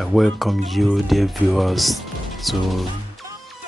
I welcome you, dear viewers, to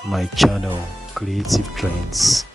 my channel Kreatiph Trends.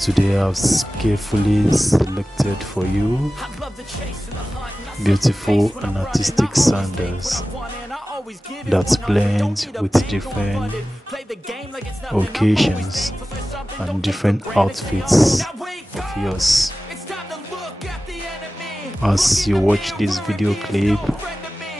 Today I've carefully selected for you beautiful and artistic sandals that blend with different occasions and different outfits of yours. As you watch this video clip,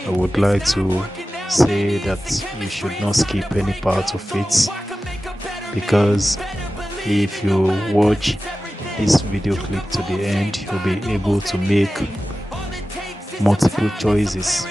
I would like to say that you should not skip any part of it because if you watch this video clip to the end you'll be able to make multiple choices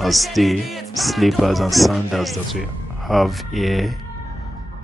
as the slippers and sandals that we have here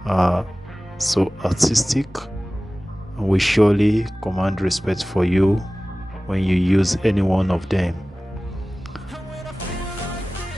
are so artistic. And will surely command respect for you when you use any one of them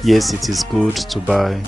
yes it is good to buy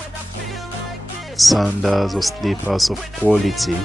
sandals or slippers of quality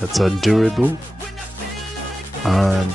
that are durable and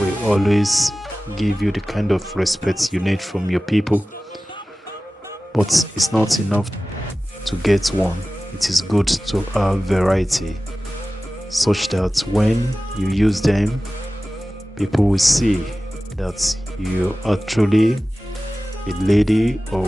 will always give you the kind of respect you need from your people. But it's not enough to get one. It is good to have variety such that when you use them people will see that you are truly a lady or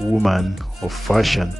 woman of fashion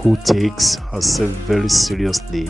who takes herself very seriously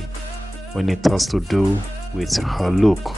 when it has to do with her look.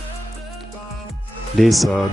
These are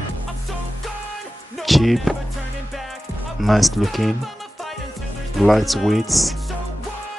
cheap, nice looking, lightweight,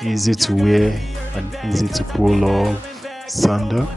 easy to wear and easy to pull off sandal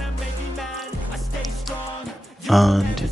and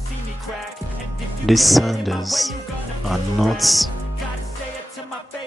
these sandals are not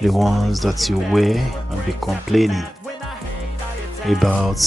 the ones that you wear and be complaining about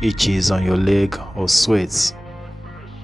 itches on your leg or sweat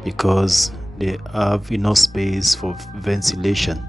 because they have enough space for ventilation.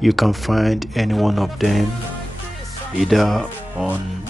You can find any one of them either on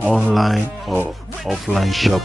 online or offline shop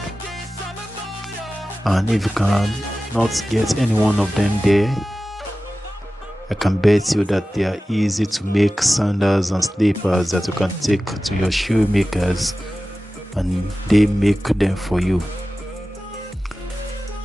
and if you can not get any one of them there I can bet you that they are easy to make sandals and slippers that you can take to your shoemakers and they make them for you.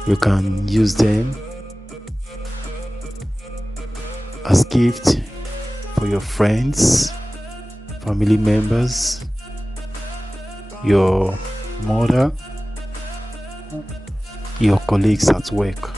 You can use them as gift for your friends, family members, your mother, your colleagues at work.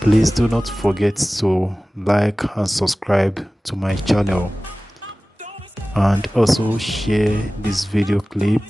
Please do not forget to like and subscribe to my channel and also share this video clip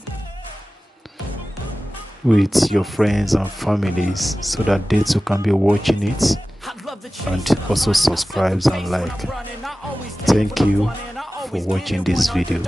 with your friends and families so that they too can be watching it and also subscribe and like. Thank you for watching this video.